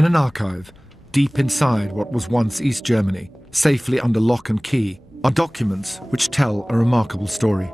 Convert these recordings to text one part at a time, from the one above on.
In an archive, deep inside what was once East Germany, safely under lock and key, are documents which tell a remarkable story.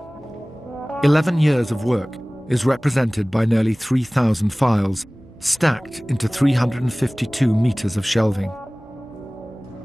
11 years of work is represented by nearly 3,000 files stacked into 352 metres of shelving.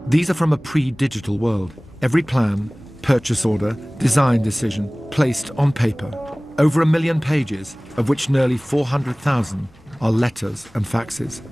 These are from a pre-digital world. Every plan, purchase order, design decision placed on paper. Over a million pages, of which nearly 400,000 are letters and faxes.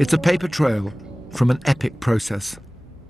It's a paper trail from an epic process,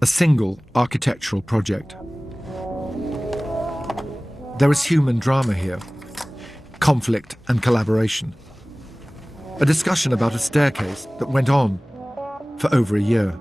a single architectural project. There is human drama here, conflict and collaboration. A discussion about a staircase that went on for over a year.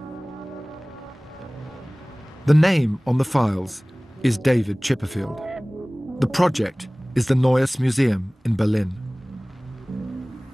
The name on the files is David Chipperfield. The project is the Neues Museum in Berlin.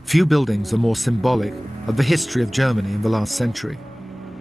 Few buildings are more symbolic of the history of Germany in the last century,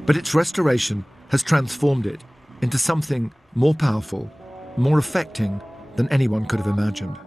but its restoration has transformed it into something more powerful, more affecting than anyone could have imagined.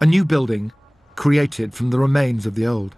A new building created from the remains of the old.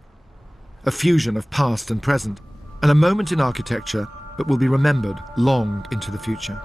A fusion of past and present, and a moment in architecture that will be remembered long into the future.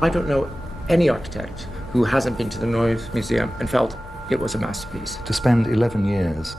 I don't know any architect who hasn't been to the Neues Museum and felt it was a masterpiece. To spend 11 years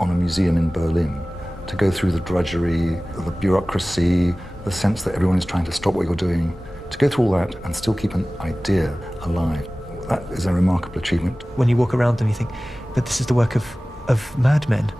on a museum in Berlin, to go through the drudgery, the bureaucracy, the sense that everyone is trying to stop what you're doing, to go through all that and still keep an idea alive, that is a remarkable achievement. When you walk around them, you think, but this is the work of, of madmen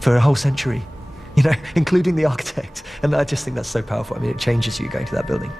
for a whole century, you know, including the architect. And I just think that's so powerful. I mean, it changes you going to that building.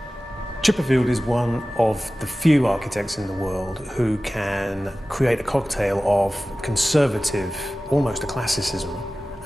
Chipperfield is one of the few architects in the world who can create a cocktail of conservative, almost a classicism,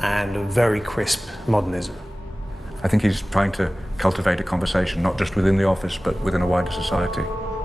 and a very crisp modernism. I think he's trying to cultivate a conversation, not just within the office, but within a wider society.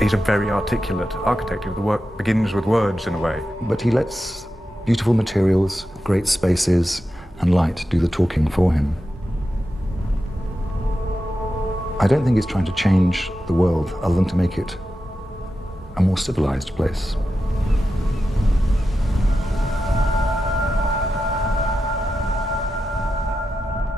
He's a very articulate architect. The work begins with words in a way. But he lets beautiful materials, great spaces, and light do the talking for him. I don't think it's trying to change the world other than to make it a more civilized place.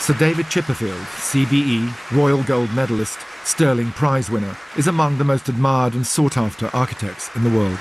Sir David Chipperfield, CBE, Royal Gold Medalist, Stirling Prize winner, is among the most admired and sought after architects in the world.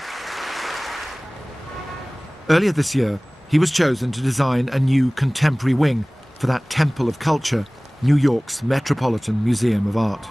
Earlier this year, he was chosen to design a new contemporary wing for that temple of culture, New York's Metropolitan Museum of Art.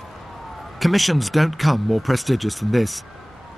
Commissions don't come more prestigious than this.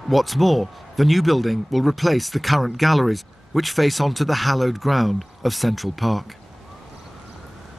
What's more, the new building will replace the current galleries, which face onto the hallowed ground of Central Park.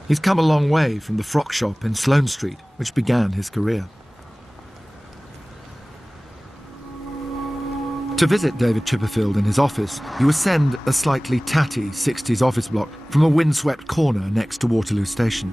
He's come a long way from the frock shop in Sloane Street, which began his career. To visit David Chipperfield in his office, you ascend a slightly tatty 60s office block from a windswept corner next to Waterloo Station.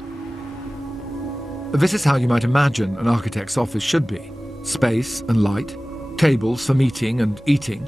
This is how you might imagine an architect's office should be space and light, tables for meeting and eating,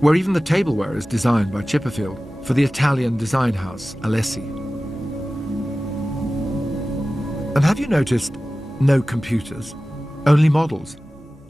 where even the tableware is designed by Chipperfield for the Italian design house Alessi. And have you noticed no computers, only models?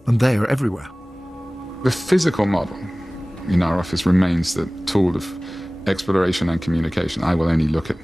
And they are everywhere. The physical model in our office remains the tool of exploration and communication. I will only look at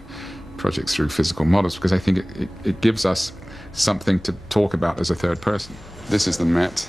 projects through physical models because I think it, it, it gives us something to talk about as a third person. This is the Met.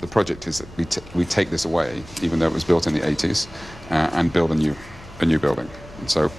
The project is that we, we take this away, even though it was built in the 80s, uh, and build a new, a new building. And so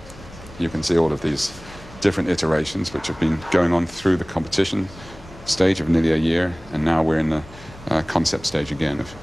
you can see all of these different iterations which have been going on through the competition stage of nearly a year, and now we're in the uh, concept stage again of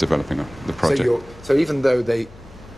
developing a, the project. So, so, even though they,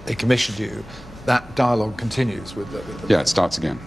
they commissioned you, that dialogue continues with the, with the Yeah, it starts again.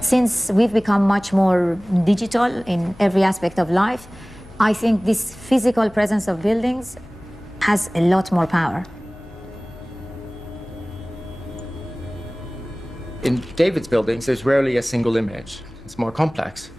Since we've become much more digital in every aspect of life, I think this physical presence of buildings has a lot more power. In David's buildings, there's rarely a single image. It's more complex.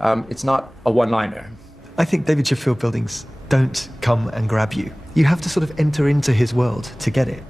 Um, it's not a one-liner. I think David Chipperfield buildings don't come and grab you. You have to sort of enter into his world to get it.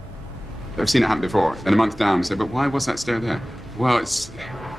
I've seen it happen before. And a month down, I say, but why was that stair there? Well, it's,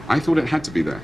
I thought it had to be there.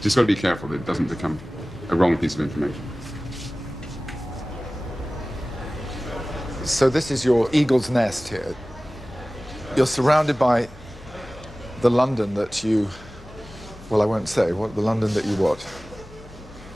Just got to be careful that it doesn't become a wrong piece of information. So this is your eagle's nest here. You're surrounded by the London that you, well, I won't say, what the London that you what?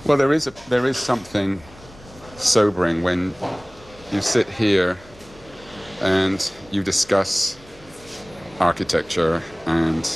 Well, there is, a, there is something sobering when you sit here and you discuss architecture and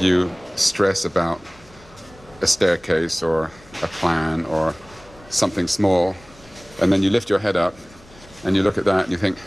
you stress about a staircase or a plan or something small, and then you lift your head up and you look at that and you think,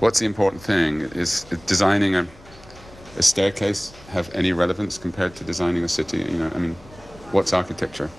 what's the important thing? Is designing a, a staircase have any relevance compared to designing a city? You know, I mean, what's architecture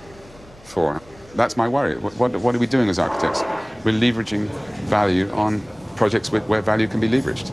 for? That's my worry. What, what, what are we doing as architects? We're leveraging value on projects with, where value can be leveraged.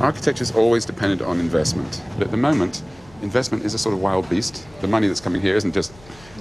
Architecture is always dependent on investment. But at the moment, investment is a sort of wild beast. The money that's coming here isn't just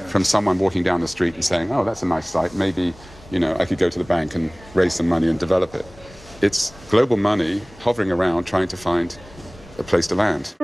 from someone walking down the street and saying, oh, that's a nice site. Maybe, you know, I could go to the bank and raise some money and develop it. It's global money hovering around trying to find a place to land.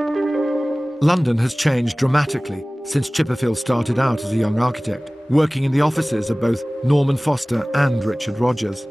London has changed dramatically since Chipperfield started out as a young architect, working in the offices of both Norman Foster and Richard Rogers.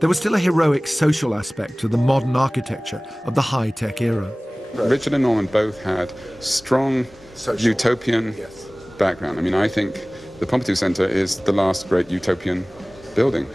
There was still a heroic social aspect to the modern architecture of the high-tech era. Richard and Norman both had strong Social. utopian yes. background. I mean, I think the Pompidou Centre is the last great utopian building.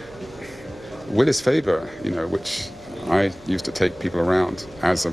Willis Faber, you know, which I used to take people around as a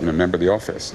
you know, member of the office,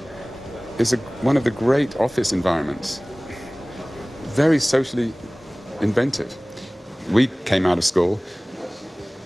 is a, one of the great office environments. Very socially inventive. We came out of school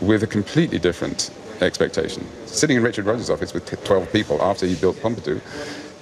with a completely different expectation. Sitting in Richard Rogers' office with 12 people after he built Pompidou,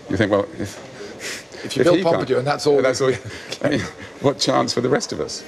you think, well, if, if you if built Pompidou and that's all, that's all I mean, what chance for the rest of us?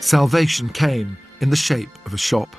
Salvation came in the shape of a shop.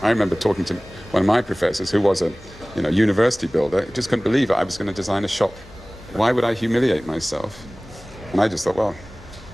I remember talking to one of my professors who was a you know, university builder, just couldn't believe it. I was going to design a shop. Why would I humiliate myself? And I just thought, well,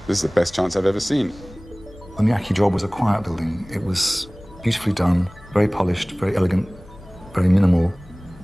this is the best chance I've ever seen. The Miyake job was a quiet building. It was beautifully done, very polished, very elegant, very minimal.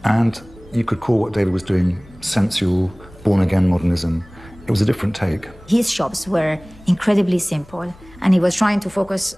And you could call what David was doing sensual, born again modernism. It was a different take. His shops were incredibly simple, and he was trying to focus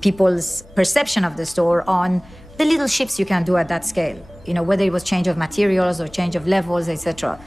people's perception of the store on the little shifts you can do at that scale. You know, whether it was change of materials or change of levels, etc.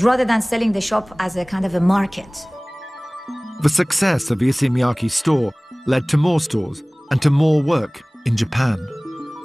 Rather than selling the shop as a kind of a market. The success of Issey Miyake's store led to more stores and to more work in Japan.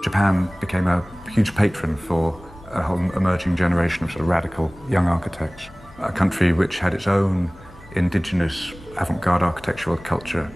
Japan became a huge patron for a whole emerging generation of sort of radical young architects. A country which had its own indigenous avant-garde architectural culture.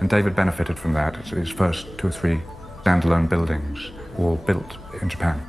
And David benefited from that. His first two or three standalone buildings were built in Japan.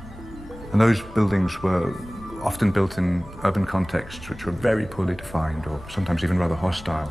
And those buildings were often built in urban contexts which were very poorly defined or sometimes even rather hostile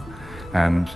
and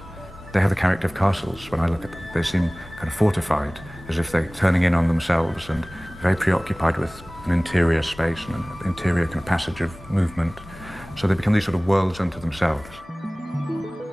they have the character of castles when I look at them. They seem kind of fortified, as if they're turning in on themselves and very preoccupied with an interior space and an interior kind of passage of movement. So they become these sort of worlds unto themselves.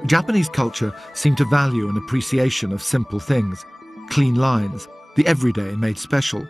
Japanese culture seemed to value an appreciation of simple things, clean lines, the everyday made special.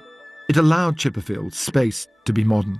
It allowed Chipperfield space to be modern.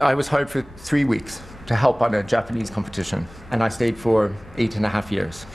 I was hired for three weeks to help on a Japanese competition, and I stayed for eight and a half years.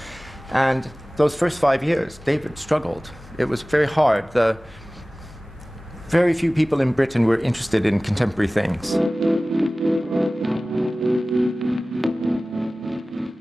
And those first five years, David struggled. It was very hard. The very few people in Britain were interested in contemporary things.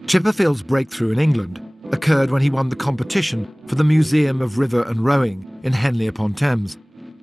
Chipperfield's breakthrough in England occurred when he won the competition for the Museum of River and Rowing in Henley upon Thames,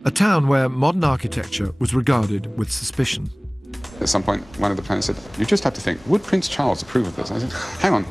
a town where modern architecture was regarded with suspicion. At some point, one of the planners said, you just have to think, would Prince Charles approve of this? I said, hang on,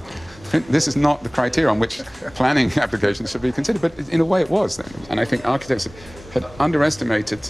this is not the criteria on which planning applications should be considered, but in a way it was then. And I think architects had underestimated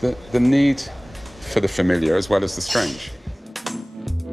the, the need for the familiar as well as the strange.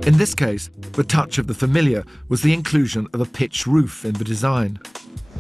In this case, the touch of the familiar was the inclusion of a pitch roof in the design.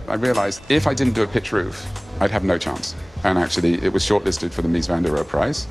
I realized if I didn't do a pitch roof, I'd have no chance. And actually, it was shortlisted for the Mies van der Rohe Prize.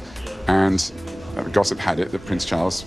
And uh, gossip had it that Prince Charles,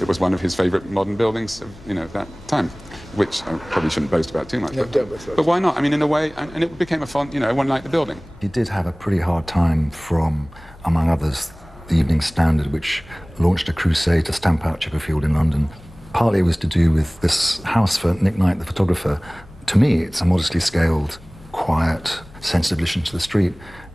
it was one of his favourite modern buildings of you know, that time, which I probably shouldn't boast about too much. No, but, but, why not? I mean, in a way, and, and, it became a fun, you know, everyone liked the building. He did have a pretty hard time from, among others, the Evening Standard, which launched a crusade to stamp out Chipperfield in London. Partly it was to do with this house for Nick Knight, the photographer. To me, it's a modestly scaled, quiet, sensitive addition to the street,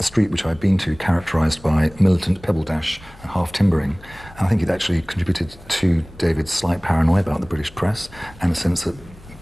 a street which I'd been to characterised by militant pebble dash and half timbering. And I think it actually contributed to David's slight paranoia about the British press and a sense that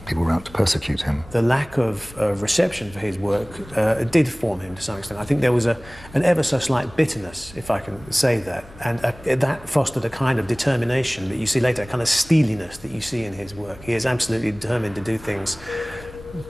people were out to persecute him. The lack of uh, reception for his work uh, did form him to some extent. I think there was a, an ever so slight bitterness, if I can say that, and uh, that fostered a kind of determination that you see later, a kind of steeliness that you see in his work. He is absolutely determined to do things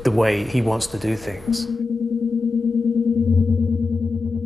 the way he wants to do things.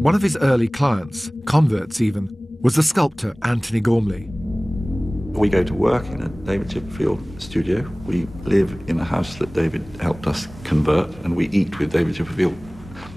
One of his early clients, converts even, was the sculptor Antony Gormley. We go to work in a David Chipperfield studio. We live in a house that David helped us convert, and we eat with David Chipperfield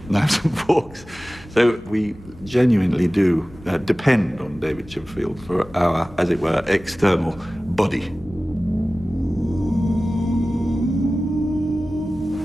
knives and forks. So we genuinely do uh, depend on David Chipperfield for our, as it were, external body.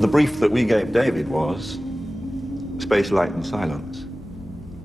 The brief that we gave David was space, light, and silence.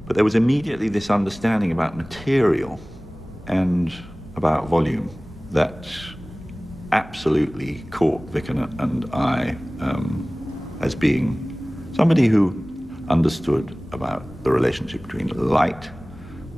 But there was immediately this understanding about material and about volume that absolutely caught Vicken and I um, as being somebody who understood about the relationship between light,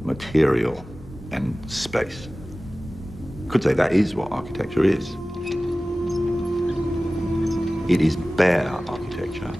material, and space. Could say that is what architecture is. It is bare architecture.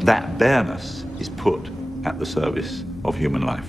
That bareness is put at the service of human life.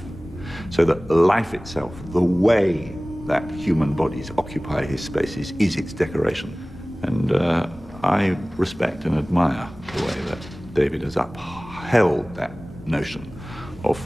So that life itself, the way that human bodies occupy his spaces is its decoration. And uh, I respect and admire the way that David has upheld that notion of,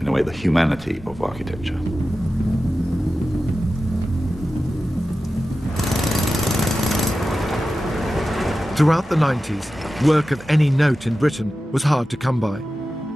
in a way, the humanity of architecture. Throughout the 90s, work of any note in Britain was hard to come by,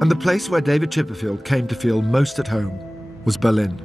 and the place where David Chipperfield came to feel most at home was Berlin.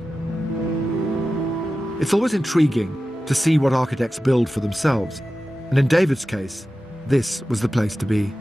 It's always intriguing to see what architects build for themselves, and in David's case, this was the place to be.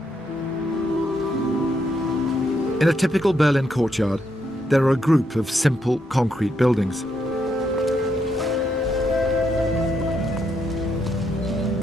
In a typical Berlin courtyard, there are a group of simple concrete buildings.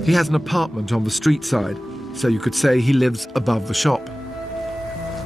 He has an apartment on the street side, so you could say he lives above the shop.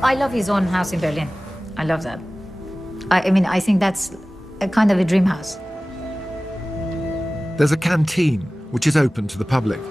I love his own house in Berlin. I love that. I, I mean, I think that's a kind of a dream house. There's a canteen which is open to the public.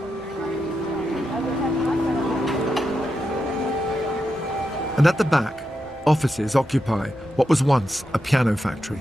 And at the back, offices occupy what was once a piano factory.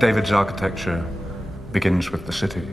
David's architecture begins with the city.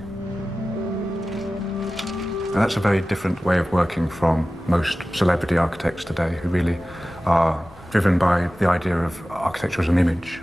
And that's a very different way of working from most celebrity architects today who really are driven by the idea of architecture as an image.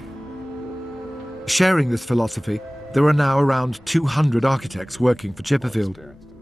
Sharing this philosophy, there are now around 200 architects working for Chipperfield,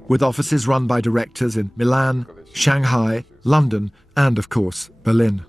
with offices run by directors in Milan, Shanghai, London, and of course, Berlin.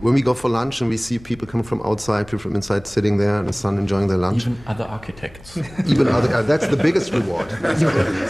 When we go for lunch and we see people coming from outside, people from inside sitting there in the sun enjoying their lunch. Even other architects. Even other, uh, that's the biggest reward.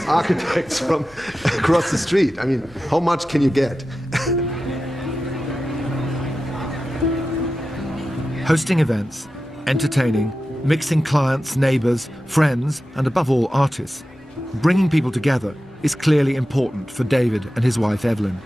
architects from across the street. I mean, how much can you get? Hosting events, entertaining, mixing clients, neighbours, friends, and above all, artists. Bringing people together is clearly important for David and his wife Evelyn.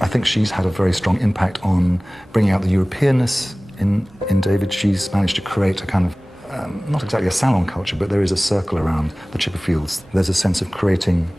I think she's had a very strong impact on bringing out the Europeanness in, in David. She's managed to create a kind of, um, not exactly a salon culture, but there is a circle around the Chipperfields. There's a sense of creating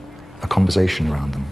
a conversation around them.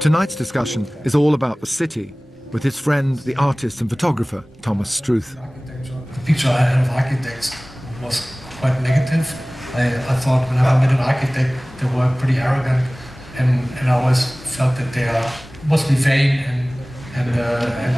Tonight's discussion is all about the city, with his friend, the artist and photographer, Thomas Struth. The picture I had of architects was quite negative. I, I thought whenever I met an architect, they were pretty arrogant, and, and I always felt that they are must be vain and and, uh, and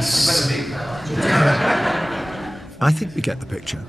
I think we get the picture.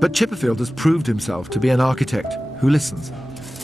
But Chipperfield has proved himself to be an architect who listens,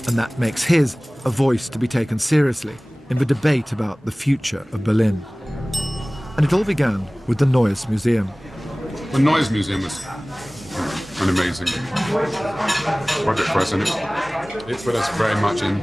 and that makes his a voice to be taken seriously in the debate about the future of Berlin. And it all began with the Neues Museum. The Neues Museum was an amazing project for us, and it, it put us very much in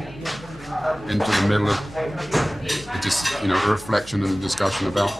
into the middle of just you know a reflection and a discussion about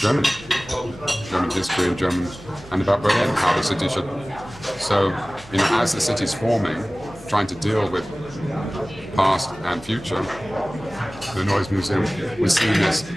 Germany, German history and German, and about Berlin, how the city should. So, you know, as the city's forming, trying to deal with past and future, the Neues Museum was seen as,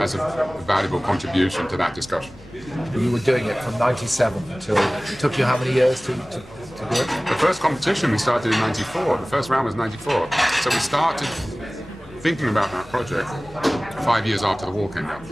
as a valuable contribution to that discussion. You were doing it from 97 until it took you how many years to, to? The first competition we started in 94. The first round was 94. So we started thinking about that project five years after the wall came down.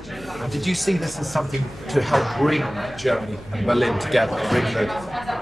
And did you see this as something to help bring Germany and Berlin together? Bring the,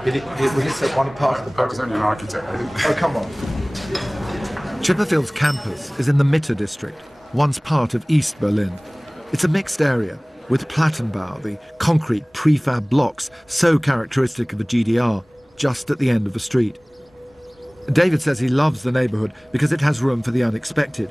did it, did, was this one part of the I was only an architect. Oh, come on. Chipperfield's campus is in the Mitte district, once part of East Berlin. It's a mixed area, with Plattenbau, the concrete prefab blocks so characteristic of the GDR, just at the end of the street. David says he loves the neighbourhood because it has room for the unexpected.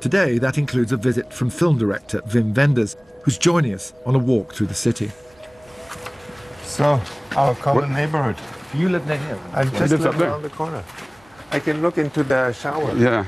Today, that includes a visit from film director Wim Wenders, who's joining us on a walk through the city. So, our common neighborhood. You live near here? I Yeah. just Lives up live there. around the corner. I can look into the shower. Yeah.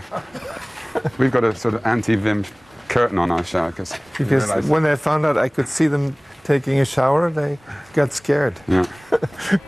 We've got a sort of anti-Wim curtain on our shower because Because when they found out I could see them taking a shower, they got scared. Yeah.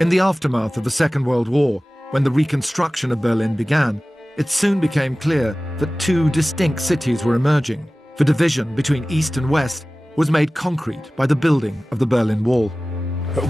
In the aftermath of the Second World War, when the reconstruction of Berlin began, it soon became clear that two distinct cities were emerging. The division between East and West was made concrete by the building of the Berlin Wall.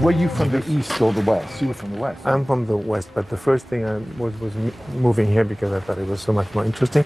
Were you from the east or the west? You were from the west. I'm from the west, but the first thing I was was moving here because I thought it was so much more interesting.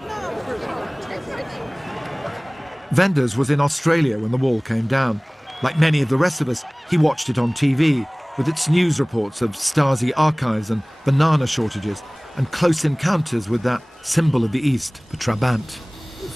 Wenders was in Australia when the wall came down. Like many of the rest of us, he watched it on TV, with its news reports of Stasi archives and banana shortages, and close encounters with that symbol of the East, the Trabant.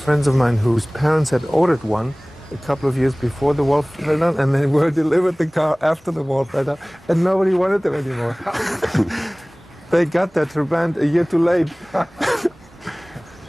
Friends of mine whose parents had ordered one a couple of years before the wall fell down, and they were delivered the car after the wall fell down, and nobody wanted them anymore. they got that Trabant a year too late.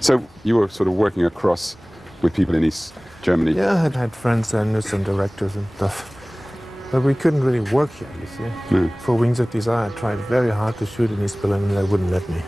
So you were sort of working across with people in East Germany. Yeah, I had, had friends and and directors and stuff. But we couldn't really work here, you see. No. For Wings of Desire, I tried very hard to shoot in East Berlin and they wouldn't let me.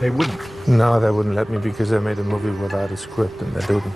They wouldn't? No, they wouldn't let me because I made a movie without a script and they didn't.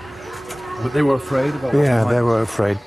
But they were afraid about what Yeah, you they were afraid.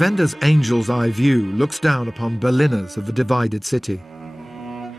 Wenders' angel's eye view looks down upon Berliners of the divided city.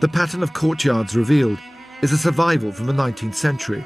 The pattern of courtyards revealed is a survival from the 19th century,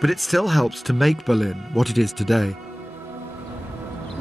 but it still helps to make Berlin what it is today.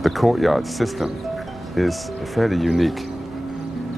The courtyard system is a fairly unique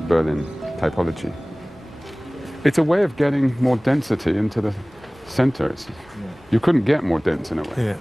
Berlin typology. It's a way of getting more density into the center. It's- You couldn't get more dense in a way. Yeah.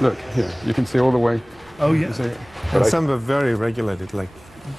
Look here, you can see all the way. Oh yeah. See? And But I- some were very regulated, like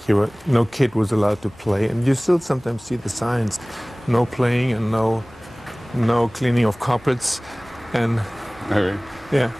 you were, no kid was allowed to play, and you still sometimes see the signs, no playing and no, no cleaning of carpets, and really? yeah,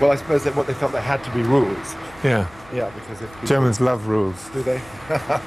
Well, I suppose that what they felt there had to be rules. yeah. Yeah, because if people- Germans love rules. do they?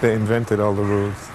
They invented all the rules.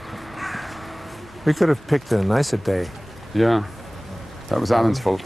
We could have picked a nicer day. Yeah, that was Alan's fault.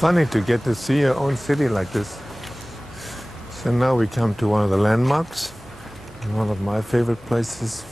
Funny to get to see your own city like this. So now we come to one of the landmarks, one of my favorite places.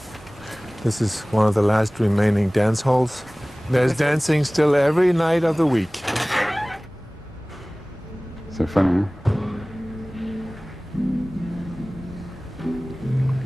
This is one of the last remaining dance halls. There's dancing still every night of the week. So funny. huh?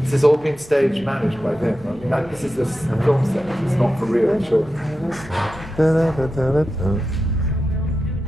This has all been stage managed by them. I mean, this is a s- film set. It's not for real, sure.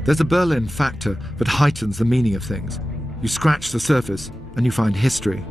There's a Berlin factor that heightens the meaning of things. You scratch the surface and you find history.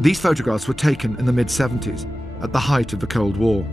These photographs were taken in the mid 70s, at the height of the Cold War.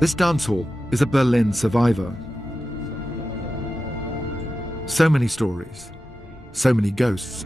This dance hall is a Berlin survivor. So many stories, so many ghosts.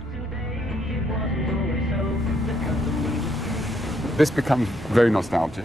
This becomes very nostalgic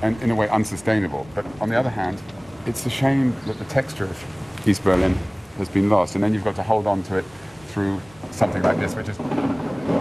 and in a way unsustainable. But on the other hand, it's a shame that the texture of East Berlin has been lost. And then you've got to hold on to it through something like this, which is,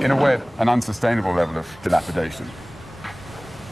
in a way, an unsustainable level of dilapidation.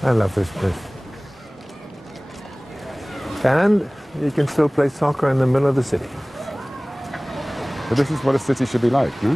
I love this place. And you can still play soccer in the middle of the city. But this is what a city should be like, no?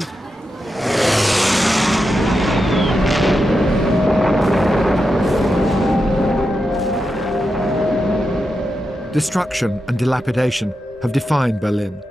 destruction and dilapidation have defined Berlin,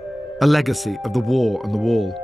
a legacy of the war and the wall.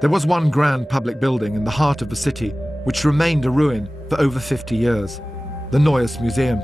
There was one grand public building in the heart of the city which remained a ruin for over 50 years, the Neues Museum.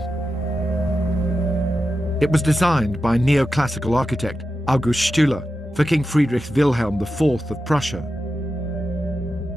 It was designed by neoclassical architect August Stüler for King Friedrich Wilhelm IV of Prussia.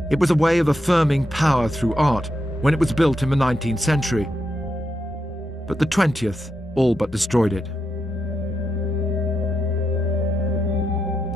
It was a way of affirming power through art when it was built in the 19th century. But the 20th all but destroyed it.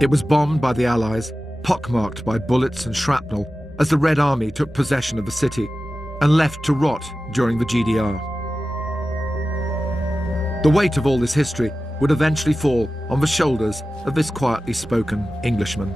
It was bombed by the Allies, pockmarked by bullets and shrapnel as the Red Army took possession of the city and left to rot during the GDR. The weight of all this history would eventually fall on the shoulders of this quietly spoken Englishman.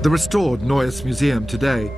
The restored Neues Museum today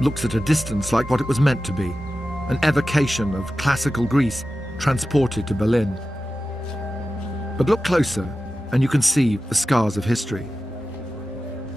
looks at a distance like what it was meant to be, an evocation of classical Greece transported to Berlin. But look closer and you can see the scars of history.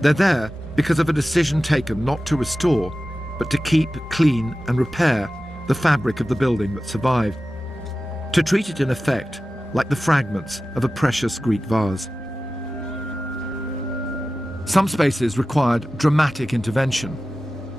They're there because of a decision taken not to restore, but to keep, clean and repair the fabric of the building that survived. To treat it in effect like the fragments of a precious Greek vase. Some spaces required dramatic intervention.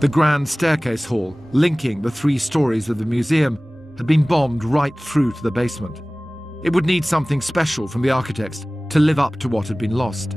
The grand staircase hall, linking the three stories of the museum, had been bombed right through to the basement. It would need something special from the architects to live up to what had been lost.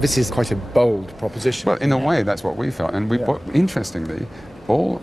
This is quite a bold proposition. Well, in a way, that's what we felt. And we, yeah. interestingly, all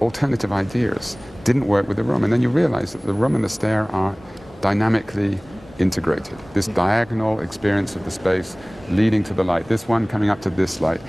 alternative ideas didn't work with the room. And then you realize that the room and the stair are dynamically integrated. This diagonal experience of the space leading to the light, this one coming up to this light.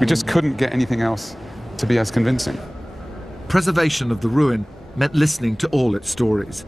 We just mm. couldn't get anything else to be as convincing. Preservation of the ruin meant listening to all its stories.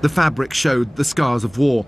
The fabric showed the scars of war,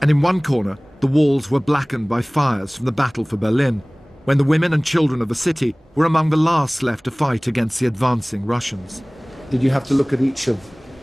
and in one corner, the walls were blackened by fires from the battle for Berlin, when the women and children of the city were among the last left to fight against the advancing Russians. Did you have to look at each of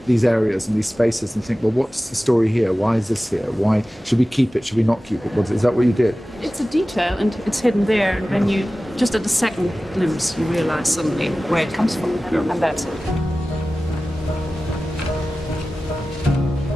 these areas and these spaces and think, well, what's the story here? Why is this here? Why should we keep it? Should we not keep it? it? Is that what you did? It's a detail and it's hidden there. And then you just at the second glimpse, you realize suddenly where it comes from, yeah. and that's it.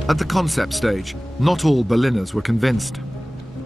At the concept stage, not all Berliners were convinced.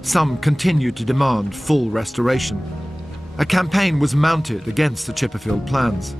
Some continued to demand full restoration. A campaign was mounted against the Chipperfield plans.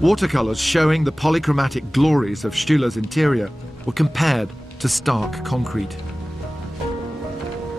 Watercolours showing the polychromatic glories of Stüler's interior were compared to stark concrete.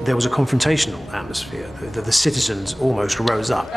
There was a confrontational atmosphere. The, the citizens almost rose up.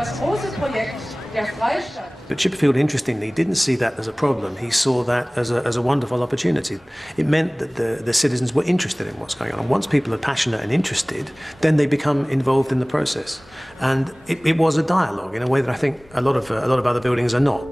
But Chipperfield, interestingly, didn't see that as a problem. He saw that as a, as a wonderful opportunity. It meant that the, the citizens were interested in what's going on. And once people are passionate and interested, then they become involved in the process. And it, it was a dialogue in a way that I think a lot of, uh, a lot of other buildings are not.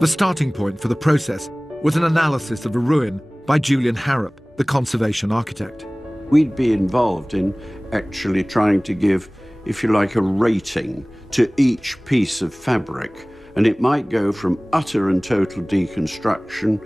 The starting point for the process was an analysis of a ruin by Julian Harrop, the conservation architect. We'd be involved in actually trying to give if you like, a rating to each piece of fabric. And it might go from utter and total deconstruction,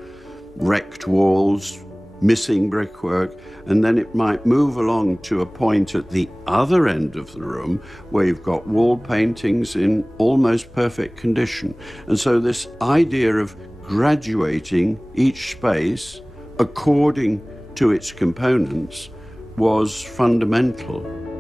wrecked walls, missing brickwork, and then it might move along to a point at the other end of the room where you've got wall paintings in almost perfect condition. And so, this idea of graduating each space according to its components was fundamental.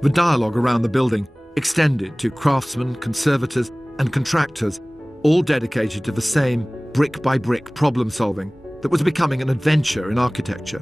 The dialogue around the building extended to craftsmen, conservators, and contractors, all dedicated to the same brick by brick problem solving that was becoming an adventure in architecture.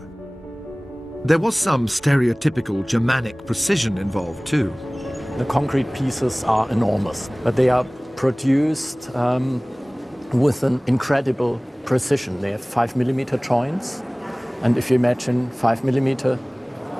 There was some stereotypical Germanic precision involved too. The concrete pieces are enormous, but they are produced um, with an incredible precision. They have five millimeter joints, and if you imagine five millimeter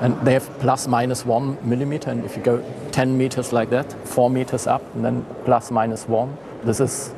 and they have plus minus one millimeter. And if you go 10 meters like that, four meters up, and then plus minus one, this is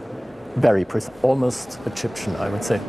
very precise, almost Egyptian, I would say.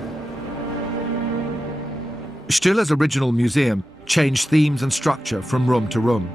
Stüler's original museum changed themes and structure from room to room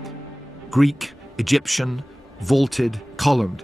Greek, Egyptian, vaulted, columned.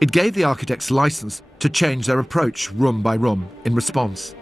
It gave the architects license to change their approach room by room in response.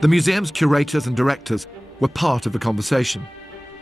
The museum's curators and directors were part of the conversation.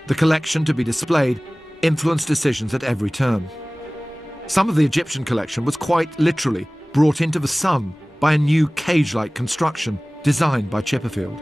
The collection to be displayed influenced decisions at every turn. Some of the Egyptian collection was quite literally brought into the sun by a new cage like construction designed by Chipperfield.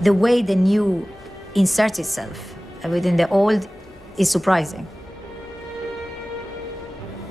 The way the new inserts itself within the old is surprising.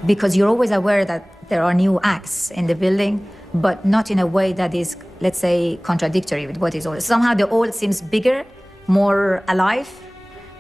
Because you're always aware that there are new acts in the building, but not in a way that is, let's say, contradictory with what is old. Somehow the old seems bigger, more alive,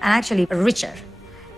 and actually richer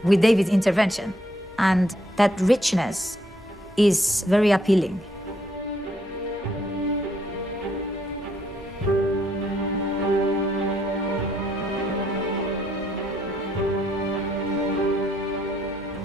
with David's intervention. And that richness is very appealing.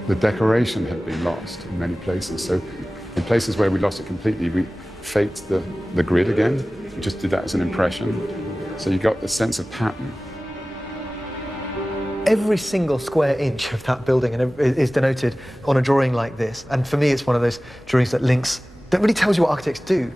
the decoration had been lost in many places. So in places where we lost it completely, we faked the, the grid again. We just did that as an impression. So you got the sense of pattern. Every single square inch of that building is denoted on a drawing like this. And for me, it's one of those drawings that links, that really tells you what architects do.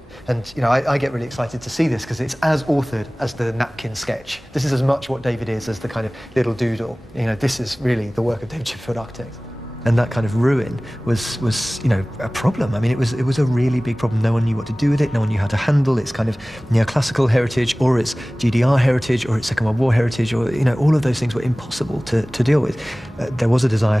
And you know, I, I get really excited to see this because it's as authored as the napkin sketch. This is as much what David is as the kind of little doodle. You know, this is really the work of David Chipperfield Architects and that kind of ruin was was you know a problem. I mean, it was it was a really big problem. No one knew what to do with it. No one knew how to handle its kind of neoclassical heritage, or its GDR heritage, or its Second World War heritage, or you know all of those things were impossible to, to deal with. Uh, there was a desire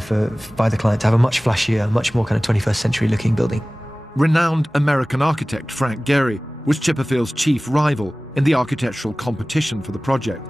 for by the client to have a much flashier, much more kind of 21st century looking building. Renowned American architect Frank Gehry was Chipperfield's chief rival in the architectural competition for the project.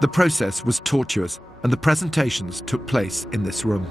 The process was tortuous, and the presentations took place in this room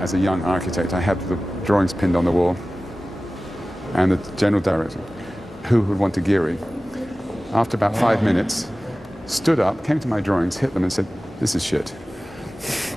as a young architect, I had the drawings pinned on the wall, and the general director, who would want to Gehry, after about five minutes, stood up, came to my drawings, hit them, and said, "This is shit.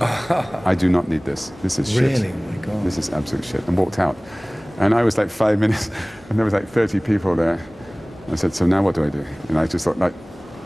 I do not need this. This is shit. Really? My God. This is absolute shit," and walked out. And I was like five minutes, and there was like 30 people there. I said, "So now what do I do?" And I just thought, like,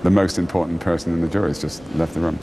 the most important person in the jury has just left the room.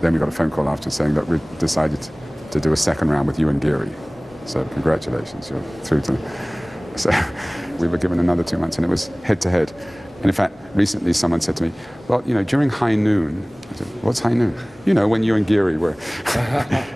Then we got a phone call after saying that we decided to do a second round with you and Gehry. So congratulations, you're through to. So we were given another two months, and it was head to head. And in fact, recently someone said to me, "Well, you know, during high noon." I said, "What's high noon?" You know, when you and Gehry were.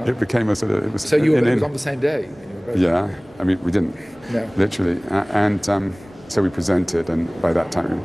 it became a sort of. It was. So you were in, on the same day. Yeah, I mean, we didn't. No. Literally, uh, and um, so we presented, and by that time,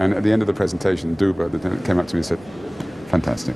and at the end of the presentation, Dube came up to me and said, "Fantastic."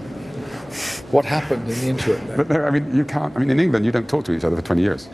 What happened in the interim? Then? But no, I mean, you can't. I mean, in England, you don't talk to each other for 20 years.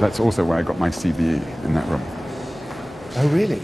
That's also where I got my CBE in that room. Oh, really?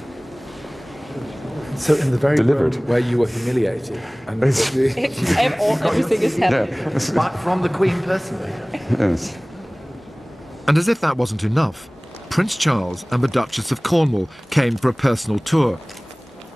So in the very Delivered. room where you were humiliated, and everything is happening. Yeah. from the Queen personally. Yes. And as if that wasn't enough, Prince Charles and the Duchess of Cornwall came for a personal tour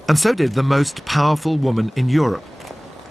and so did the most powerful woman in Europe,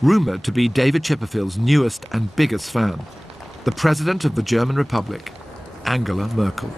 rumoured to be David Chipperfield's newest and biggest fan, the President of the German Republic, Angela Merkel.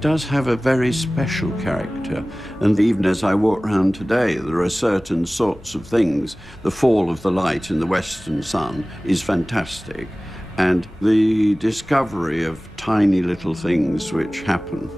It does have a very special character, and even as I walk around today, there are certain sorts of things. The fall of the light in the western sun is fantastic, and the discovery of tiny little things which happen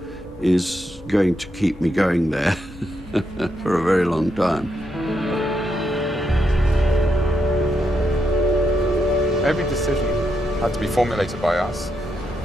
is going to keep me going there for a very long time. Every decision had to be formulated by us,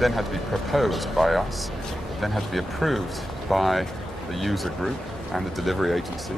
then had to be proposed by us, then had to be approved by the user group and the delivery agency.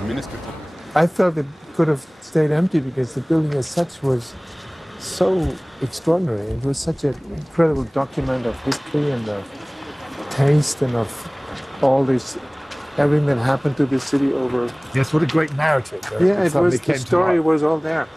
Administered. I felt it could have stayed empty because the building as such was so extraordinary. It was such an incredible document of history and of taste and of all this, everything that happened to the city over. Yes, what a great narrative. Yeah, it was. The story was all there,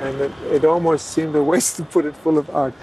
and it, it almost seemed a waste to put it full of art.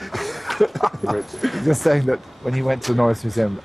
Just saying that when he went to the Neues Museum,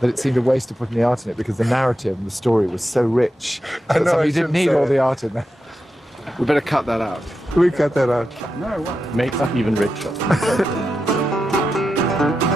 that it seemed a waste to put any art in it because the narrative and the story was so rich. I know, I you didn't need all it. the art in there. We better cut that out. We cut that out. No, what? Makes it even richer.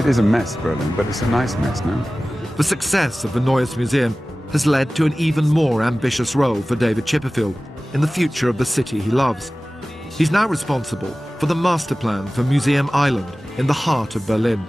is a mess, Berlin, but it's a nice mess now. The success of the Neues Museum has led to an even more ambitious role for David Chipperfield in the future of the city he loves. He's now responsible for the master plan for Museum Island in the heart of Berlin.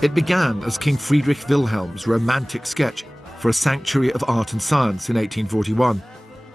It began as King Friedrich Wilhelm's romantic sketch for a sanctuary of art and science in 1841.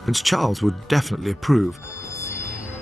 Prince Charles would definitely approve.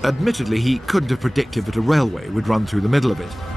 Admittedly, he couldn't have predicted that a railway would run through the middle of it.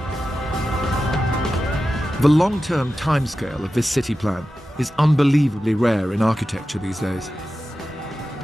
The long-term timescale of this city plan is unbelievably rare in architecture these days.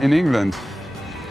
In England,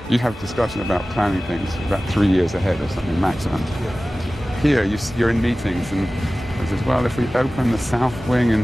you have discussion about planning things about three years ahead or something maximum. Here, you, are in meetings and it says, well, if we open the south wing in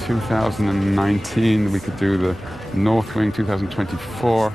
2019, we could do the north wing 2024.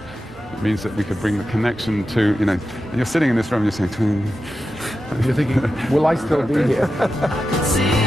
It means that we could bring the connection to, you know, and you're sitting in this room, you're saying, you're thinking, will I still be here?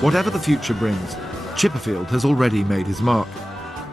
Whatever the future brings, Chipperfield has already made his mark.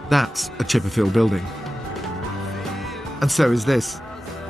That's a Chipperfield building. And so is this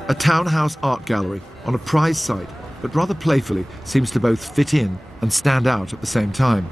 a townhouse art gallery on a prize site that rather playfully seems to both fit in and stand out at the same time.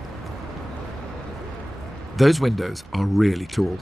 Those windows are really tall.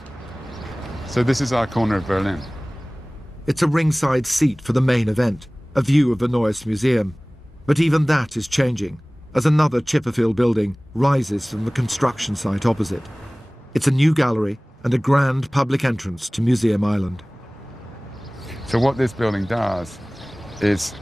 So, this is our corner of Berlin. It's a ringside seat for the main event, a view of the Neues Museum. But even that is changing as another Chipperfield building rises from the construction site opposite. It's a new gallery and a grand public entrance to Museum Island. So what this building does is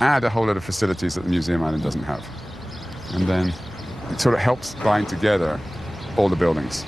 add a whole lot of facilities that the Museum Island doesn't have. And then it sort of helps bind together all the buildings.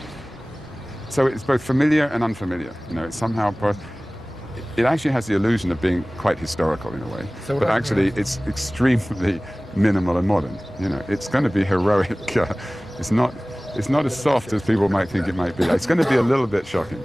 So it's both familiar and unfamiliar. You know, it's somehow both it actually has the illusion of being quite historical in a way, so but actually it's extremely minimal and modern. You know, it's going to be heroic. Uh, it's not. It's not as soft as people might think it might be. It's going to be a little bit shocking.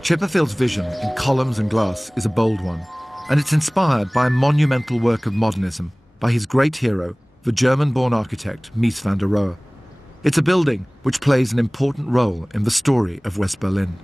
Chipperfield's vision in columns and glass is a bold one, and it's inspired by a monumental work of modernism by his great hero, the German-born architect Mies van der Rohe. It's a building which plays an important role in the story of West Berlin.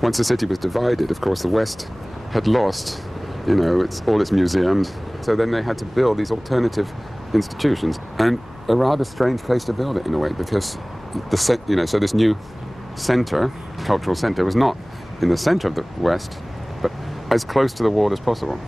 Once the city was divided, of course, the West had lost, you know, its, all its museums. So then they had to build these alternative institutions. And a rather strange place to build it in a way, because the, you know, so this new center, cultural center, was not in the center of the West, but as close to the wall as possible.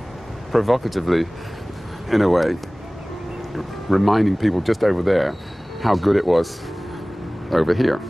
Provocatively, in a way, reminding people just over there how good it was over here.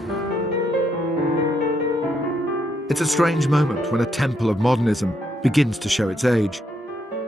It's a strange moment when a temple of modernism begins to show its age.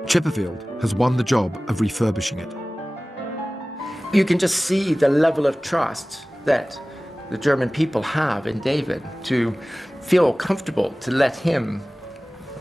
Chipperfield has won the job of refurbishing it. You can just see the level of trust that the German people have in David to feel comfortable to let him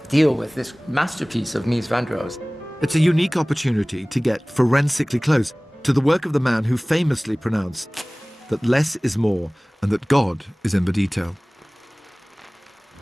deal with this masterpiece of Mies van der Rohe's. It's a unique opportunity to get forensically close to the work of the man who famously pronounced that less is more and that God is in the detail.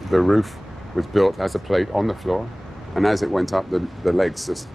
The roof was built as a plate on the floor, and as it went up, the, the legs just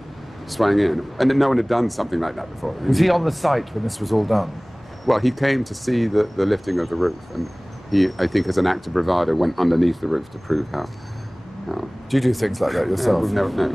swang in. And no one had done something like that before. Was he on the site when this was all done? Well, he came to see the, the lifting of the roof, and he, I think, as an act of bravado, went underneath the roof to prove how. how do you do things like that yourself? No, no.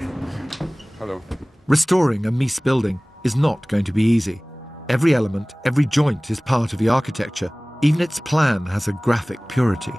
Hello. Restoring a Mies building is not going to be easy. Every element, every joint is part of the architecture. Even its plan has a graphic purity.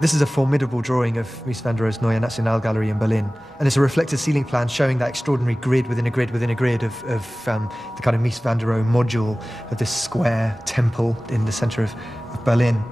This is a formidable drawing of Mies van der Rohe's Neue Nationalgalerie in Berlin. And it's a reflected ceiling plan showing that extraordinary grid within a grid within a grid of, of um, the kind of Mies van der Rohe module of this square temple in the center of, of Berlin.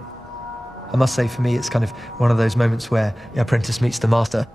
I must say, for me, it's kind of one of those moments where the apprentice meets the master.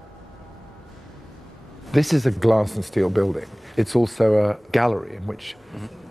This is a glass and steel building. It's also a gallery in which mm-hmm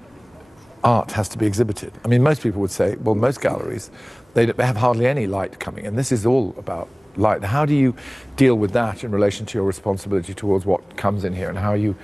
art has to be exhibited. I mean, most people would say, well, most galleries, they have hardly any light coming, and this is all about light. How do you deal with that in relation to your responsibility towards what comes in here, and how are you,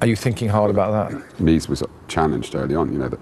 are you thinking hard about that? Mies was challenged early on, you know, that,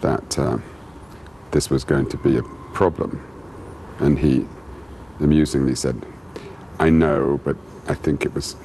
that uh, this was going to be a problem, and he amusingly said, I know, but I think it was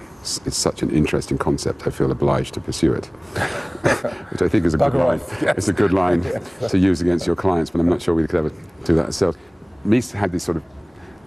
it's such an interesting concept. I feel obliged to pursue it, which I think is a good line. Yes. It's a good line yes. to use against your clients, but I'm not sure we could ever do that ourselves. Mies had this sort of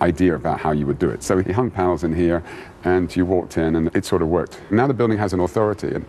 idea about how you would do it. So he hung panels in here, and you walked in, and it sort of worked. Now the building has an authority, and,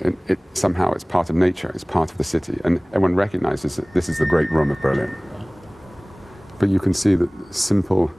and it, somehow it's part of nature, it's part of the city, and everyone recognizes that this is the great room of Berlin. But you can see that simple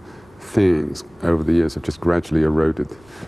things over the years have just gradually eroded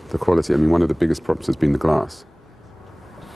the quality. I mean, one of the biggest problems has been the glass.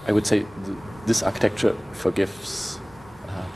I would say th- this architecture forgives.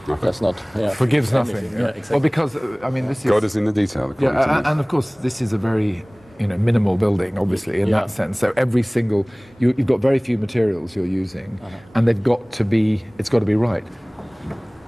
Uh, does not. Yeah, Forgives anything. nothing. Yeah, yeah. exactly. Well, because uh, I mean, this is God is in the detail. Yeah, Mies. and, and of course, this is a very you know minimal building, obviously in Yeah. that sense. So every single you, you've got very few materials you're using, Uh-huh. and they've got to be. It's got to be right.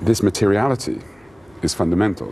this materiality is fundamental,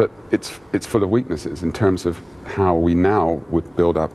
but it's, it's full of weaknesses in terms of how we now would build up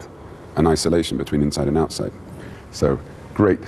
an isolation between inside and outside. So great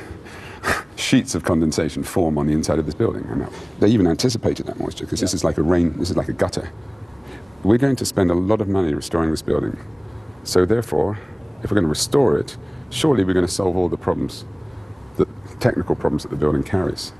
sheets of condensation form on the inside of this building. And they even anticipated that moisture because this is like a rain, this is like a gutter. We're going to spend a lot of money restoring this building. So therefore, if we're going to restore it, surely we're going to solve all the problems, the technical problems that the building carries.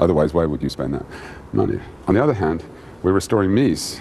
Otherwise, why would you spend that money? On the other hand, we're restoring Mies.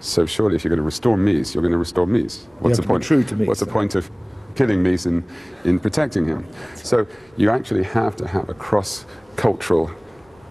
So surely if you're going to restore Mies, you're going to restore Mies. What's the point? true to Mies, What's the point of killing Mies in, in protecting him? So you actually have to have a cross-cultural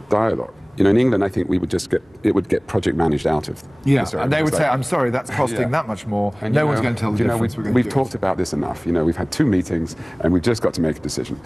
dialogue. You know, in England, I think we would just get, it would get project managed out of Yeah, historic- and they would it's say, "I'm sorry, that's costing Yeah. that much more. And no one's know- going to tell the you know, difference." we've to do talked about this enough. You know, we've had two meetings, and we've just got to make a decision.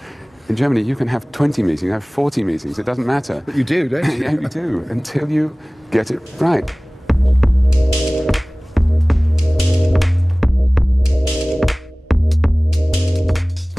In Germany, you can have 20 meetings, you can have 40 meetings. It doesn't matter. But you do, don't you? yeah, you do, until you get it right.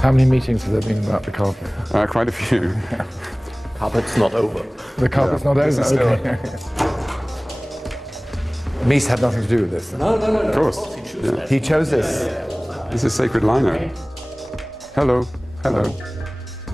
How many meetings have there been about the carpet? Uh, quite a few. Carpet's not over. The carpet's not This over. is Okay. Mies had nothing to do with this. No, no, no, no. Of course. Yeah. He chose this. This is sacred lino. Hello, hello.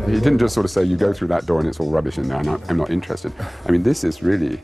He didn't just sort of say, you go through that door and it's all rubbish in there, I'm not, I'm not interested. I mean, this is really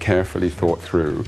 carefully thought through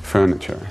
furniture.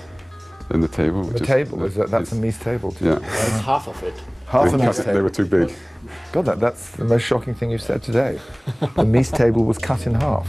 And the table. The which is- table is that, that's a Mies table. Too. Yeah. That's half of it. Half They a cut it- table. They were too big. God, that, that's the most shocking thing you've said today. the Mies table was cut in half.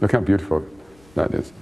Look how beautiful that is.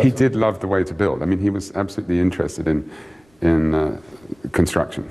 He did love the way to build. I mean, he was absolutely interested in, in uh, construction,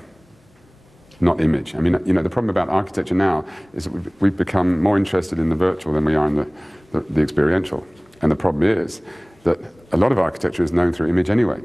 not image. I mean, you know, the problem about architecture now is that we've, we've become more interested in the virtual than we are in the, the, the experiential. And the problem is that a lot of architecture is known through image anyway.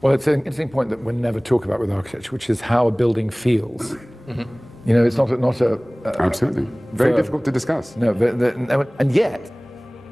Well, it's an interesting point that we never talk about with architecture, which is how a building feels. Mm-hmm. You know, it's not a, not a. a Absolutely. Very verb. difficult to discuss. No, but the, and yet,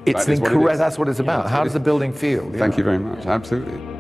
it's That is an what it. That's what it's about. that's how what does it the building feel? Thank you very much. Absolutely.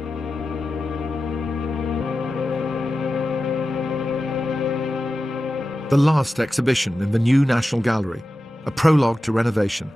The last exhibition in the new National Gallery, a prologue to renovation,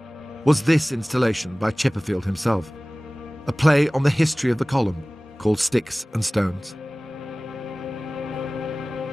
was this installation by Chipperfield himself, a play on the history of the column called Sticks and Stones.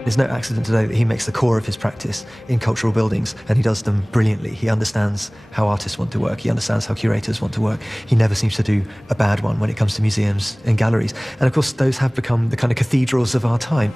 There's no accident today that he makes the core of his practice in cultural buildings, and he does them brilliantly. He understands how artists want to work, he understands how curators want to work. He never seems to do a bad one when it comes to museums and galleries. And of course, those have become the kind of cathedrals of our time.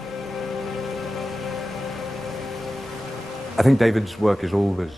I think David's work is always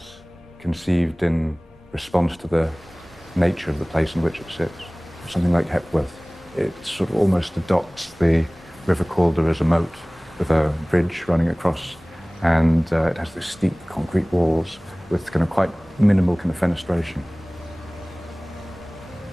conceived in response to the nature of the place in which it sits. Something like Hepworth, it sort of almost adopts the River Calder as a moat with a bridge running across, and uh, it has these steep concrete walls with kind of quite minimal kind of fenestration.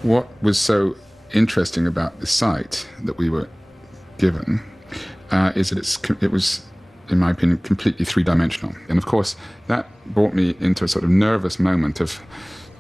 What was so interesting about the site that we were given uh, is that it's, it was, in my opinion, completely three dimensional. And of course, that brought me into a sort of nervous moment of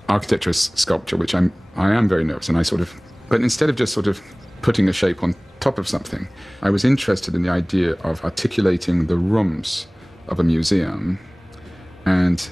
architecture sculpture, which I'm, I am very nervous. And I sort of, but instead of just sort of putting a shape on top of something, I was interested in the idea of articulating the rooms of a museum and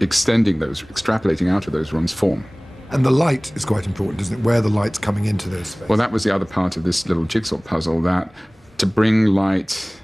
extending those, extrapolating out of those rooms form. And the light is quite important, isn't it? Where the light's coming into this. Well, that was the other part of this little jigsaw puzzle that to bring light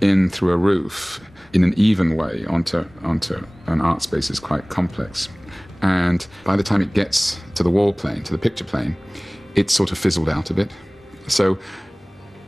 in through a roof in an even way onto, onto an art space is quite complex. And by the time it gets to the wall plane, to the picture plane, it's sort of fizzled out a bit. So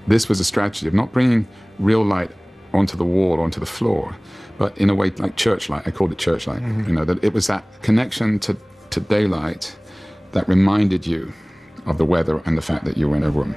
this was a strategy of not bringing real light onto the wall, onto the floor, but in a way like church light. I called it churchlight. Mhm. You know that it was that connection to, to daylight that reminded you of the weather and the fact that you were in a room.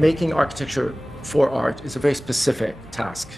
Making architecture for art is a very specific task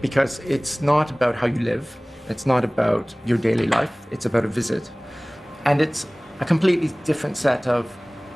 because it's not about how you live, it's not about your daily life, it's about a visit. And it's a completely different set of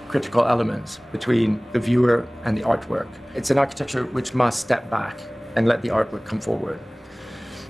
critical elements between the viewer and the artwork. It's an architecture which must step back and let the artwork come forward.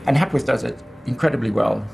And Hepworth does it incredibly well,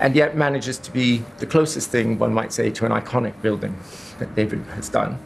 and yet manages to be the closest thing, one might say, to an iconic building that David has done.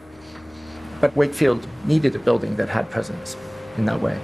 But Wakefield needed a building that had presence in that way.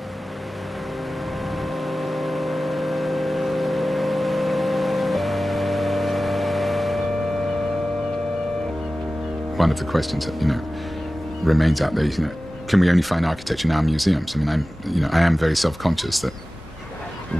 one of the questions that you know remains out there. You know, can we only find architecture in our museums? I mean, I'm you know I am very self-conscious that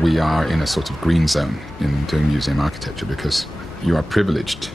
we are in a sort of green zone in doing museum architecture because you are privileged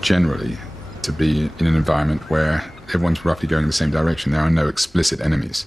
generally to be in an environment where everyone's roughly going in the same direction. There are no explicit enemies.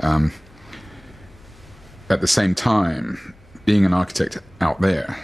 Um, at the same time, being an architect out there,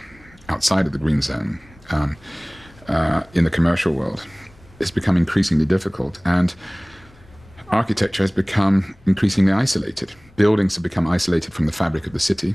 outside of the green zone, um, uh, in the commercial world, it's become increasingly difficult and architecture has become increasingly isolated. Buildings have become isolated from the fabric of the city.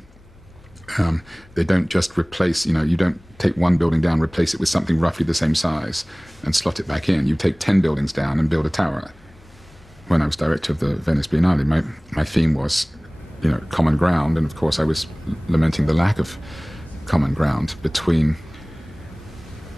Um, they don't just replace, you know, you don't take one building down, replace it with something roughly the same size and slot it back in. You take 10 buildings down and build a tower. When I was director of the Venice Biennale, my, my theme was, you know, common ground. And of course, I was lamenting the lack of common ground between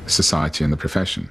society and the profession.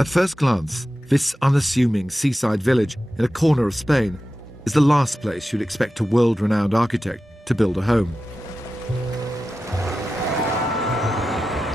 At first glance, this unassuming seaside village in a corner of Spain is the last place you'd expect a world renowned architect to build a home.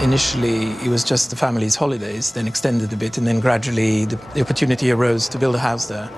Initially, it was just the family's holidays, then extended a bit, and then gradually the, the opportunity arose to build a house there,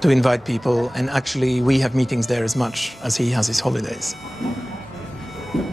to invite people, and actually we have meetings there as much as he has his holidays.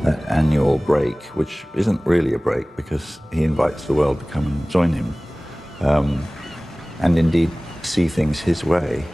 that annual break, which isn't really a break because he invites the world to come and join him, um, and indeed see things his way.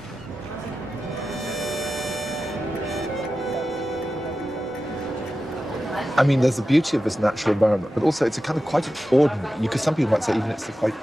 I mean, there's the beauty of this natural environment, but also it's a kind of quite an ordinary. You could, some people might say even it's a quite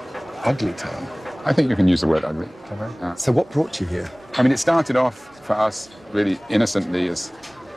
ugly town. I think you can use the word ugly. I? So what brought you here? I mean, it started off for us really innocently as,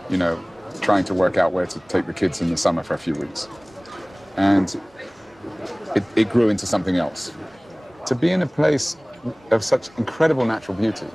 you know, trying to work out where to take the kids in the summer for a few weeks. And it, it grew into something else. To be in a place of such incredible natural beauty,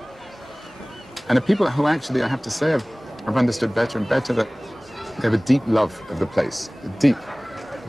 and the people who actually, I have to say, have, have understood better and better that they have a deep love of the place, a deep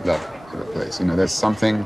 love of the place. You know, there's something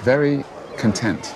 very content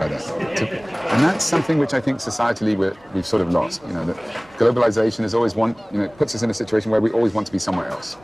by that. And that's something which I think societally we're, we've sort of lost. You know, that globalization is always one, you know, it puts us in a situation where we always want to be somewhere else.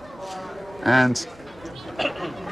And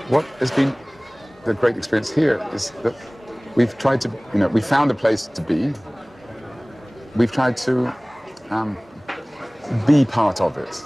what has been the great experience here is that we've tried to, you know, we found a place to be. We've tried to um, be part of it.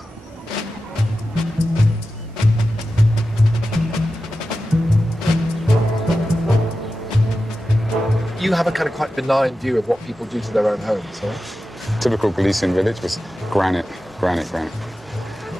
You have a kind of quite benign view of what people do to their own homes, right? Typical Galician village was granite, granite, granite.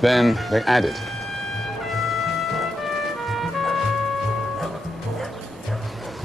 Then they added.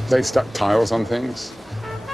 They stuck tiles on things,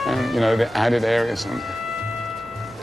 and you know they added areas. And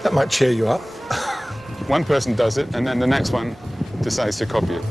that might cheer you up. one person does it, and then the next one decides to copy it.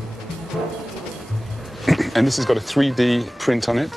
and this has got a 3D print on it.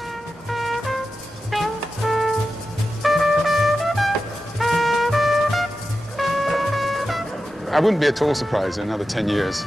I wouldn't be at all surprised in another 10 years,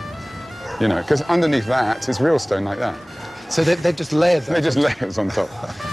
you know, because underneath that is real stone like that. So they, they've just layered that. They're just layers on top.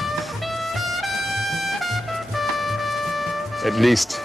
at least,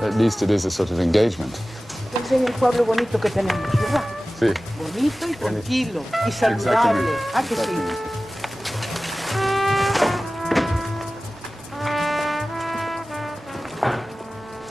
at least it is a sort of engagement. Enseña el pueblo bonito que tenemos, ¿verdad? Sí. Bonito y tranquilo y Exactamente. saludable. ¿Ah, que sí?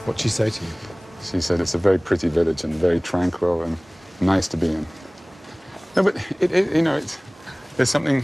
What'd she say to you? She said it's a very pretty village and very tranquil and nice to be in. No, but it, it, you know, it's, there's something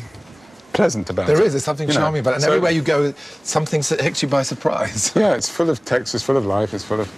pleasant about it. There is. There's something you know. charming about it. And So- everywhere you go, something hits you by surprise. Yeah, it's full of text, it's full of life, it's full of,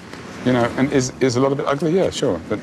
you know, and is, is a lot of it ugly? Yeah, sure. But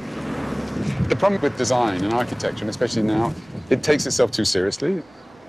the problem with design and architecture, and especially now, it takes itself too seriously.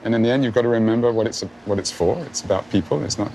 And in the end, you've got to remember what it's, what it's for. It's about people. It's not,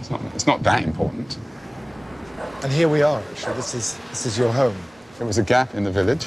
it's not, it's not that important. And here we are, actually. This is, this is your home. There was a gap in the village,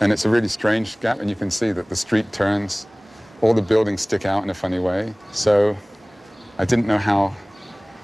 and it's a really strange gap, and you can see that the street turns, all the buildings stick out in a funny way. So I didn't know how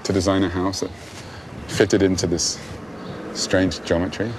to design a house that fitted into this strange geometry.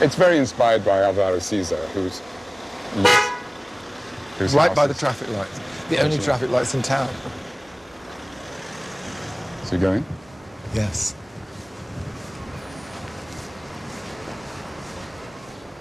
It's very inspired by Alvaro Siza, who's whose right house by the traffic lights. The only traffic lights in town. So you go in? Yes.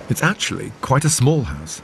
It's actually quite a small house.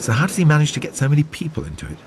So how does he manage to get so many people into it?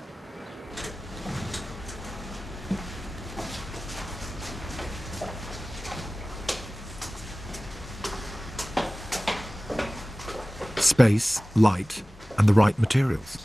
Space, light, and the right materials.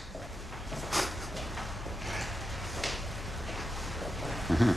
Mm-hmm.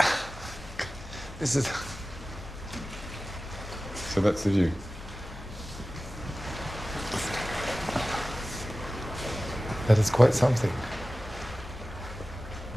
This is. So that's the view. That is quite something.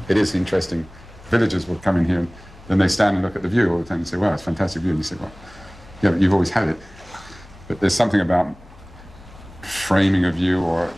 It is interesting. Villagers will come in here and then they stand and look at the view all the time and say, wow, it's a fantastic view. And you say, well, yeah, but you've always had it. But there's something about framing a view or,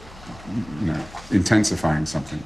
you know, intensifying something.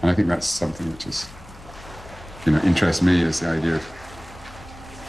And I think that's something which is, you know, interests me is the idea of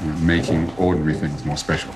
you know, making ordinary things more special.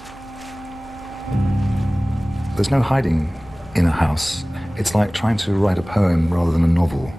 There's no hiding in a house. It's like trying to write a poem rather than a novel,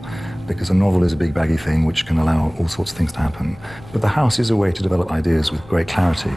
because a novel is a big baggy thing which can allow all sorts of things to happen. But the house is a way to develop ideas with great clarity,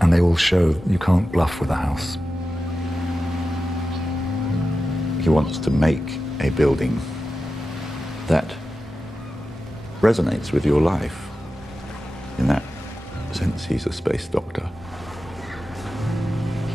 and they all show you can't bluff with a house. He wants to make a building that resonates with your life. In that sense, he's a space doctor.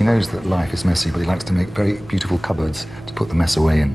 He knows that life is messy, but he likes to make very beautiful cupboards to put the mess away in.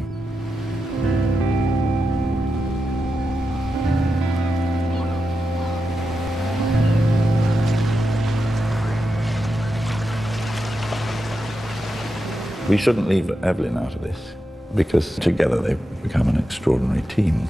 We shouldn't leave Evelyn out of this because together they've become an extraordinary team.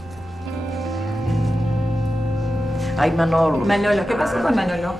Ay, Manolo. Manolo, ¿qué pasó con Manolo?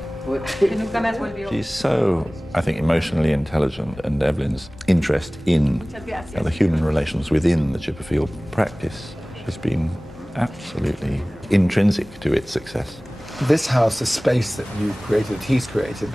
Que nunca más volvió. She's so, I think, emotionally intelligent, and Evelyn's interest in Muchas gracias. uh, the human relations within the Chipperfield practice has been absolutely intrinsic to its success. This house, the space that you created, he's created,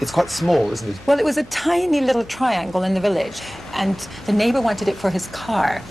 it's quite small, isn't it? Well, it was a tiny little triangle in the village, and the neighbor wanted it for his car.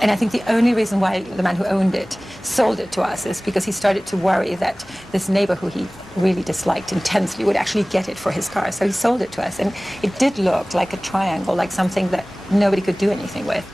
And I think the only reason why the man who owned it sold it to us is because he started to worry that this neighbor who he really disliked intensely would actually get it for his car. So he sold it to us. And it did look like a triangle, like something that nobody could do anything with.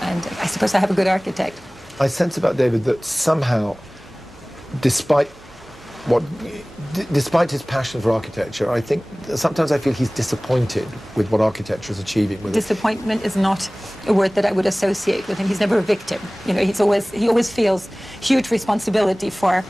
And I suppose I have a good architect. I sense about David that somehow, despite what, despite his passion for architecture, I think sometimes I feel he's disappointed with what architecture is achieving with. Disappointment is not a word that I would associate with him. He's never a victim. You know, he's always he always feels huge responsibility for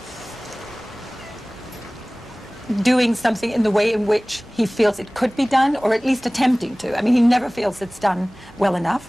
doing something in the way in which he feels it could be done, or at least attempting to. I mean, he never feels it's done well enough.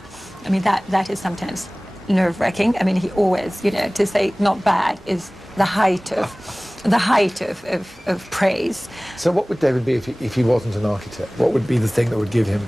I mean, that that is sometimes nerve-wracking. I mean, he always, you know, to say not bad is the height of ah. The height of, of, of praise. So, what would David be if he, if he wasn't an architect? What would be the thing that would give him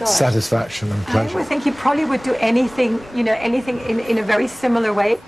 Oh, satisfaction and pleasure. I would think he probably would do anything, you know, anything in, in a very similar way.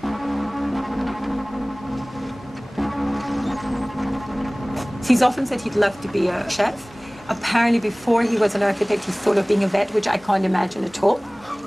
He's often said he'd love to be a chef. Apparently, before he was an architect, he thought of being a vet, which I can't imagine at all.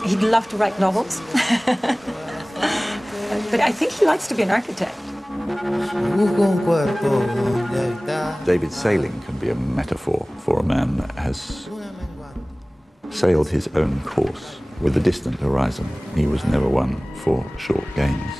He'd love to write novels. but I think he likes to be an architect. David sailing can be a metaphor for a man that has sailed his own course with a distant horizon. He was never one for short gains.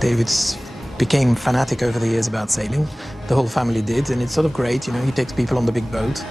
David's became fanatic over the years about sailing. The whole family did, and it's sort of great, you know, he takes people on the big boat.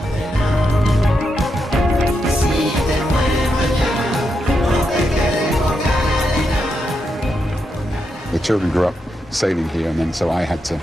The children grew up sailing here, and then so I had to,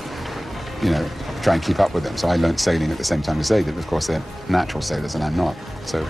you know, try and keep up with them. So I learnt sailing at the same time as they did. Of course, they're natural sailors, and I'm not. So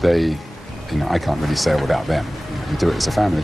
they, you know, I can't really sail without them. You know, we do it as a family.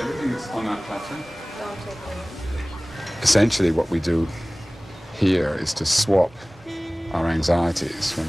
Everything's on that plateau. Essentially, what we do here is to swap our anxieties from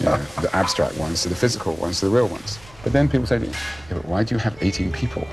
you know, the abstract ones to the physical ones to the real ones. But then people say yeah, but why do you have 18 people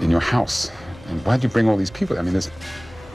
in your house? And why do you bring all these people? I mean, there's,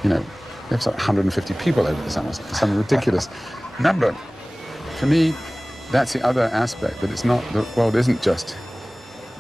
you know, there's like 150 people over the summer, some ridiculous number. For me, that's the other aspect, that it's not, the world isn't just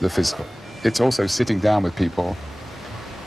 the physical. It's also sitting down with people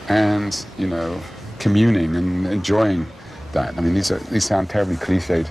and, you know, communing and enjoying that. I mean, these, are, these sound terribly cliched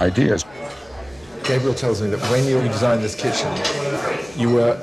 ideas. Gabriel tells me that when you designed this kitchen, you were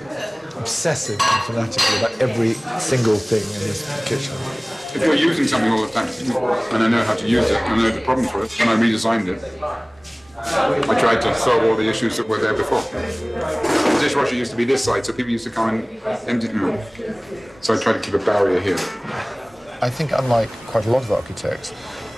obsessive and fanatical about every single thing in this kitchen. If you're using something all the time, and I know how to use it, and I know the problems with it, when I redesigned it, I tried to solve all the issues that were there before. The dishwasher used to be this side, so people used to come and empty it. So I tried to keep a barrier here. I think, unlike quite a lot of architects,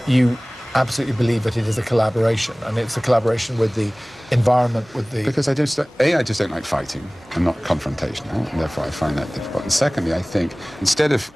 you absolutely believe that it is a collaboration, and it's a collaboration with the environment, with the. Because I just, A, I just don't like fighting. I'm not confrontational, and therefore I find that difficult. And secondly, I think instead of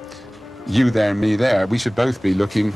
you there and me there, we should both be looking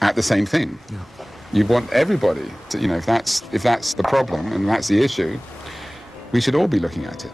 at the same thing. Yeah. You want everybody to, you know, if that's, if that's the problem and that's the issue, we should all be looking at it.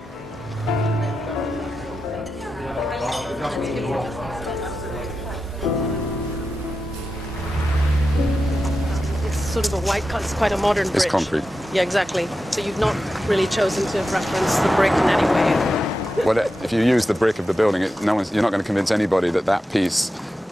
Sort of a white, it's quite a modern bridge. It's concrete. Yeah, exactly. So you've not really chosen to reference the brick in any way. Well, uh, if you use the brick of the building, it, no one's, you're not going to convince anybody that that piece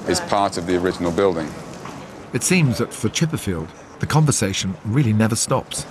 is part of the original building. It seems that for Chipperfield, the conversation really never stops.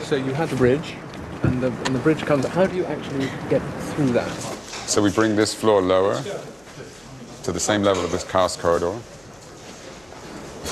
So you had the bridge, and the, and the bridge comes. How do you actually get through that? So we bring this floor lower to the same level of this cast corridor.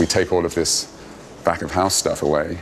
We take all of this back of house stuff away,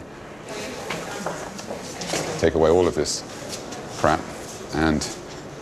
take away all of this crap, and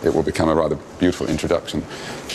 it will become a rather beautiful introduction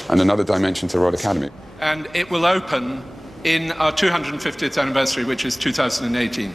and another dimension to Royal Academy. And it will open in our 250th anniversary, which is 2018.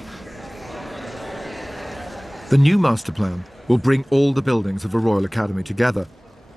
The new master plan will bring all the buildings of a Royal Academy together,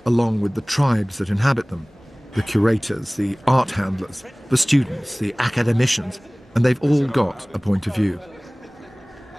along with the tribes that inhabit them the curators, the art handlers, the students, the academicians, and they've all got a point of view.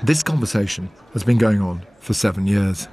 This conversation has been going on for seven years.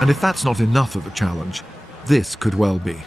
And if that's not enough of a challenge, this could well be.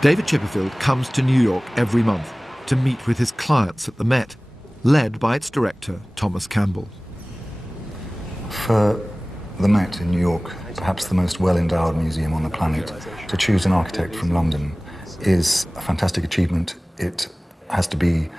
David Chipperfield comes to New York every month to meet with his clients at the Met, led by its director, Thomas Campbell. For the Met in New York, perhaps the most well endowed museum on the planet, to choose an architect from London is a fantastic achievement. It has to be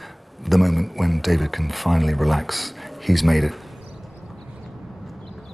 the moment when David can finally relax. He's made it.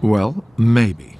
Well, maybe.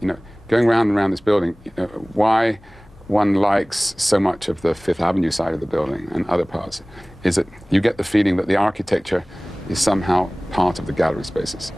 You know, going round and around this building, you know, why one likes so much of the Fifth Avenue side of the building and other parts is that you get the feeling that the architecture is somehow part of the gallery spaces.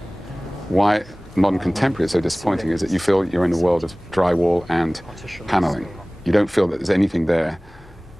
Why modern contemporary is so disappointing is that you feel you're in the world of drywall and paneling. You don't feel that there's anything there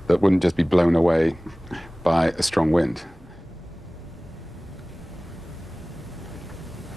that wouldn't just be blown away by a strong wind.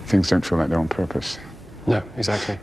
Things don't feel like they're on purpose. No, exactly.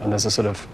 And there's a sort of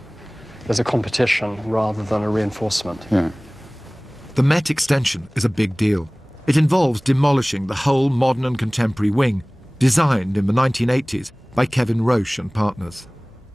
there's a competition rather than a reinforcement. Yeah. The Met extension is a big deal. It involves demolishing the whole modern and contemporary wing, designed in the 1980s by Kevin Roche and partners.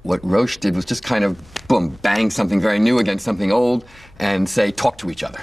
What Roche did was just kind of, boom, bang something very new against something old and say, talk to each other.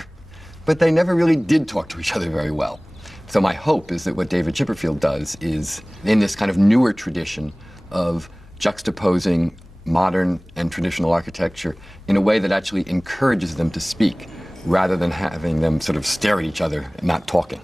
But they never really did talk to each other very well. So my hope is that what David Chipperfield does is, in this kind of newer tradition of juxtaposing modern and traditional architecture in a way that actually encourages them to speak rather than having them sort of stare at each other and not talking.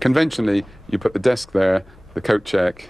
Conventionally, you put the desk there, the coat check,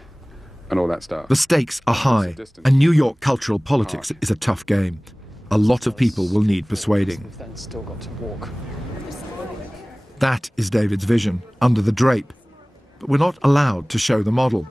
and all that stuff. The stakes are high, and New York cultural ah. politics is a tough game. A lot of people will need persuading. Still got to walk. That is David's vision, under the drape. But we're not allowed to show the model.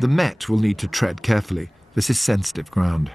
The Met will need to tread carefully. This is sensitive ground.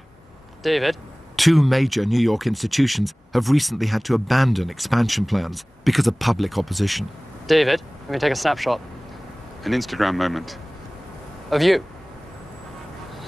David? Two major New York institutions have recently had to abandon expansion plans because of public opposition. David, let me take a snapshot An Instagram moment. Of you.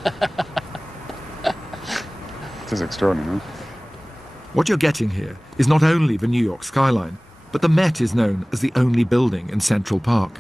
It is extraordinary. What you're getting here is not only the New York skyline, but the Met is known as the only building in Central Park.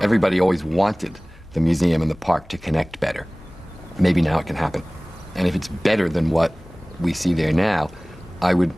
Everybody always wanted the museum and the park to connect better. Maybe now it can happen. And if it's better than what we see there now, I would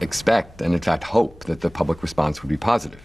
expect and in fact hope that the public response would be positive.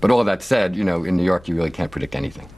But all that said, you know, in New York you really can't predict anything.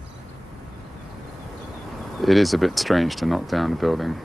It is a bit strange to knock down a building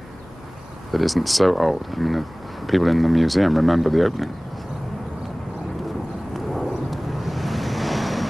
that isn't so old. I mean, the people in the museum remember the opening.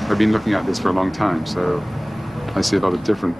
I've been looking at this for a long time, so I see a lot of different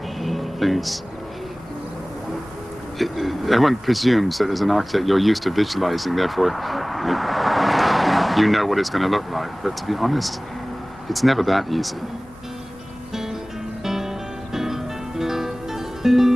things. It, everyone presumes that as an architect you're used to visualizing, therefore you, you know what it's going to look like. But to be honest, it's never that easy. Thank you.